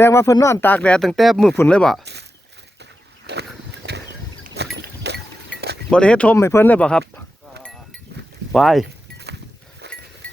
ดงว่าเพิ่นนอนตากแดดตั้งแต่มื้อพุ่นเลยบ่บ่ได้เฮ็ดทมให้เพิ่นเลยบ่ครับวาย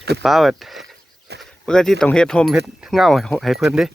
คือป้าเวดปกติต้องเฮ็ดทมเฮ็ดเงาให้ให้เพิ่นเด้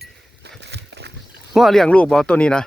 งัวเลี้ยงลูกบ่ตัวนี้นะ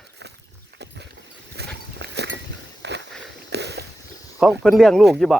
ของเพิ่นเลี้ยงลูกอยู่บ่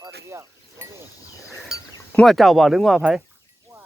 ก็ได้เรียกงัวเจ้าบ่หรืองัวไผว่า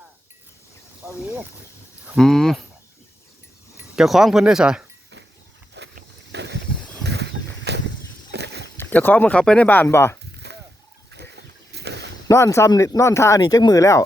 ปาวีอืม เจ้าของเพิ่นได้ซะเจ้าของมันเขาไปในบ้านบ่ นอนซ้ำนี่นอนท่านี่จักมือแล้ว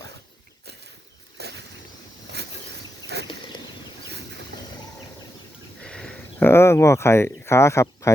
เอองอไข่ขาครับ ไข่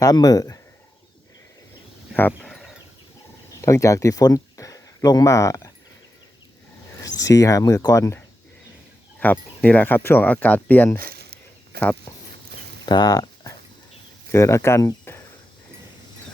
สามมือครับหลังจากที่ฝนลงมาสีหามือก่อน ครับนี่แหละครับช่วงอากาศเปลี่ยนครับ ถ้าเกิดอาการ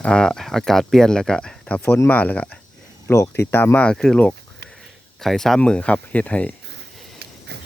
อ่าอากาศเปลี่ยนแล้วก็ถ้าฝนมาแล้วก็โรคที่ตามมาคือโรคไข้ซ้ำมือครับเฮ็ดให้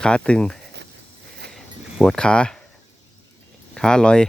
ขาตึง ปวดขาขาลอย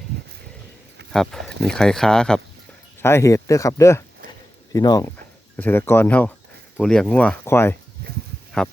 ครับ มีไข้ขาครับสาเหตุเด้อครับเด้อพี่น้องเกษตรกรเฮาผู้เลี้ยงงัวควายครับ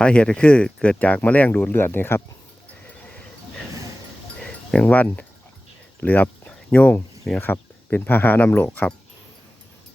สาเหตุก็คือเกิดจากมแมลงดูดเลือดนี่ครับแมงวันเหลือบโยงเนี่ยครับ เป็นพาหะนำโรคครับ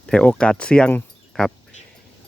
แต่โอกาสเสี่ยงครับ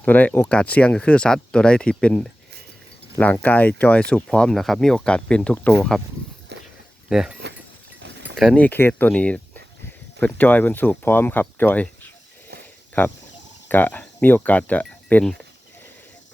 ตัวใดโอกาสเสี่ยงก็คือสัตว์ตัวใดที่เป็นร่างกายจอยสุขพร้อมนะครับ มีโอกาสเป็นทุกตัวครับเนี่ยแค่นี้เคสตัวนี้เพิ่นจอยเพิ่นสูบพร้อมครับจอยครับ กะมีโอกาสจะเป็น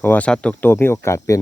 ราะว่าสัตว์ตัวโตมีโอกาสเป็น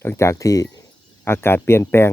หลังจากที่อากาศเปลี่ยนแปลง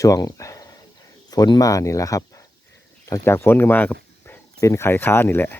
ช่วงฝนมานี่แหละครับ หลังจากฝนก็มาก็เป็นไข่ค้านี่แหละ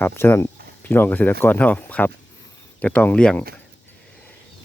ครับฉะนั้นพี่น้องเกษตรกรเท่าครับ จะต้องเลี้ยง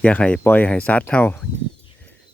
อย่าให้ปล่อยให้สัตว์เท่า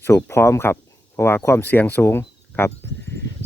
สูบพร้อมครับ เพราะว่าความเสี่ยงสูงครับ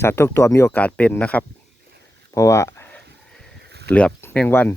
สัตว์ทุกตัวมีโอกาสเป็นนะครับ เพราะว่าเหลือบแมงวัน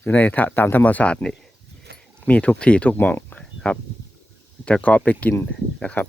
อยู่ในตามธรรมศาสตร์นี่ มีทุกที่ทุกหม่องครับ จะกอไปกินนะครับ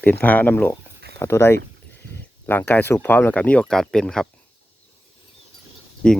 เป็นพาหะนำโลกถ้าตัวใดร่างกายสูบพร้อมแล้วก็มีโอกาสเป็นครับ ยิ่ง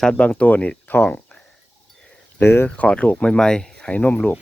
สัตว์บางตัวนี่ท้อง หรือขอดลูกใหม่ๆให้นมลูก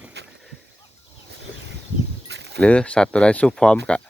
หรือสัตว์ตัวใดสูบพร้อมกับ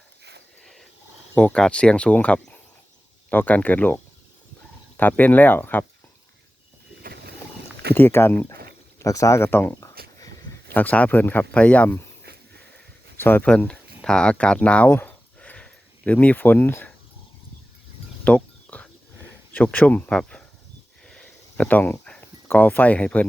โอกาสเสี่ยงสูงครับ ต่อการเกิดโรคถ้าเป็นแล้วครับ วิธีการรักษาก็ต้องรักษาเพิ่นครับ พยายามซอยเพิ่นถ้าอากาศหนาว หรือมีฝนตกชุกชุ่มครับ ก็ต้องก่อไฟให้เพิ่น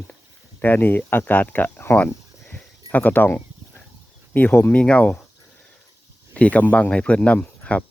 แต่อันนี้อากาศกะห่อนเราก็ต้องมีห่มมีเงาที่กำบังให้เพิ่นนํครับ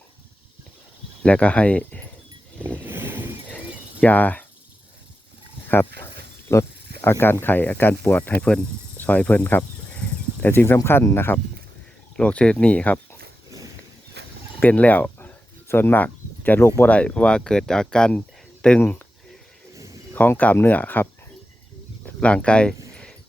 แล้วก็ให้ยาครับ ลดอาการไข้อาการปวดให้เพิ่นซอยเพิ่นครับ แต่สิ่งสำคัญนะครับโรคชนิดนี้ครับ เป็นแล้วส่วนมากจะลุกบ่ได้เพราะว่าเกิดจากการตึงของกล้ามเนื้อครับร่างกาย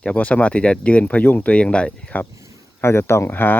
จะบ่สามารถที่จะยืนพยุงตัวเองได้ครับเราจะต้องหา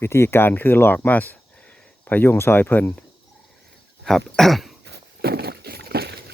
วิธีการคือหลอกมาพยุงซอยเพิ่นครับ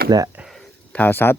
และทาซัด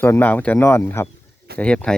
ส่วนมากมันจะนอนครับ จะเฮ็ดให้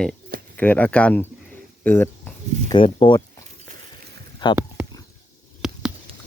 เกิดอาการอืดเกิดปวดครับ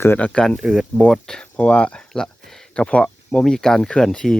เกิดอาการอืดบดเพราะว่าละกระเพาะบ่มีการเคลื่อนที่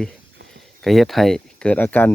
ก็เฮ็ดให้เกิดอาการ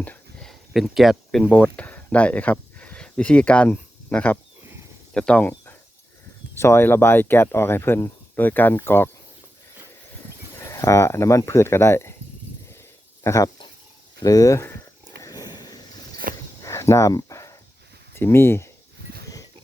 เป็นแก๊สเป็นโบดได้ครับ วิธีการนะครับ จะต้องซอยระบายแก๊สออกให้เพิ่นโดยการกรอกอน้ำมันพืชก็ได้นะครับ หรือ น้ำที่มี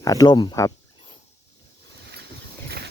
อัดลมครับ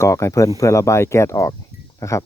กอกให้เพิ่นเพื่อระบายแก๊สออกนะครับ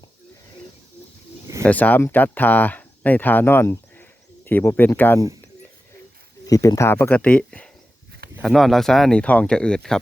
แต่สามจัดทาในทานอนที่บ่เป็นการที่เป็นทาปกติถ้านอนรักษานี่ท้องจะอืดครับ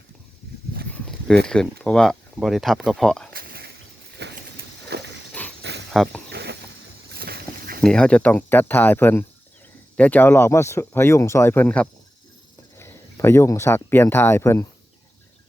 อืดขึ้น เพราะว่าบริทับกระเพาะครับ นี่เขาจะต้องจัดทายเพิ่น เดี๋ยวจะเอาหลอกมาพยุงซอยเพิ่นครับ พยุงสักเปลี่ยนทายเพิ่น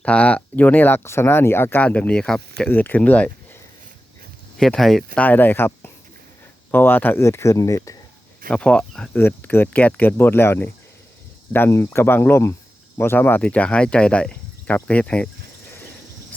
ถ้าอยู่ในลักษณะนี้อาการแบบนี้ครับ จะอืดขึ้นเรื่อยเฮ็ดให้ตายได้ครับ เพราะว่าถ้าอืดขึ้นนี่กระเพาะอืดเกิดแก๊สเกิดบดแล้วนี่ ดันกระบังล่มบ่สามารถที่จะหายใจได้ครับก็เฮ็ดให้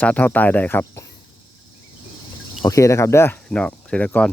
สัตว์เฮาตายได้ครับ โอเคนะครับเด้อน้องเกษตรกร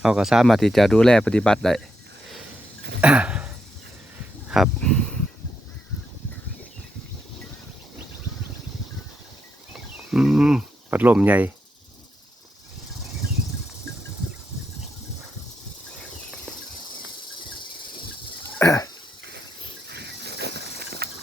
เราก็สามารถที่จะดูแลปฏิบัติได้ ครับ อืมพัดลมใหญ่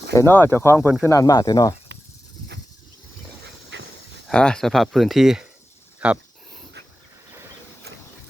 เห็นนอเจ้าของเพิ่นขึ้นนานมากเถอะเนอฮะสภาพพื้นที่ครับ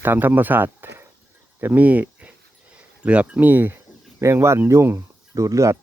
ตามธรรมศาสตร์จะมี เหลือบมีแมงวันยุ่ง ดูดเลือด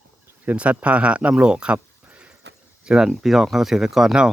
เป็นสัตว์พาหะนำโลกครับ ฉะนั้นพี่น้องเกษตรกรเฮา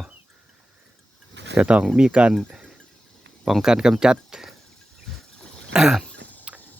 จะต้องมีการป้องกันกำจัด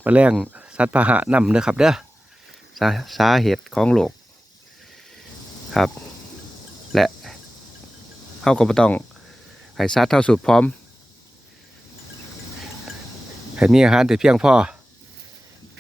มแมลงสัตว์พาหะนำเด้อครับเด้อสาสาเหตุของโรคครับ และเฮาก็บ่ต้องให้สัตว์เท่าสูตรพร้อมให้มีอาหารแต่เพียงพอ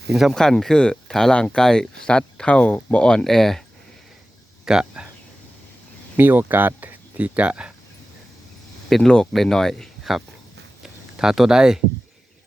สิ่งสำคัญคือถ้าร่างกายสัตว์เท่าบ่อ่อนแอกะมีโอกาสที่จะเป็นโรคได้น้อยครับ ถ้าตัวใด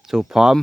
สูบพร้อม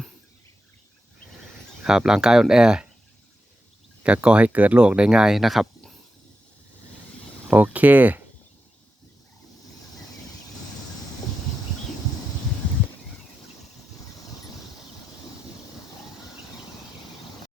ครับร่างกายอ่อนแอก็ก่อให้เกิดโรคได้ง่ายนะครับ โอเค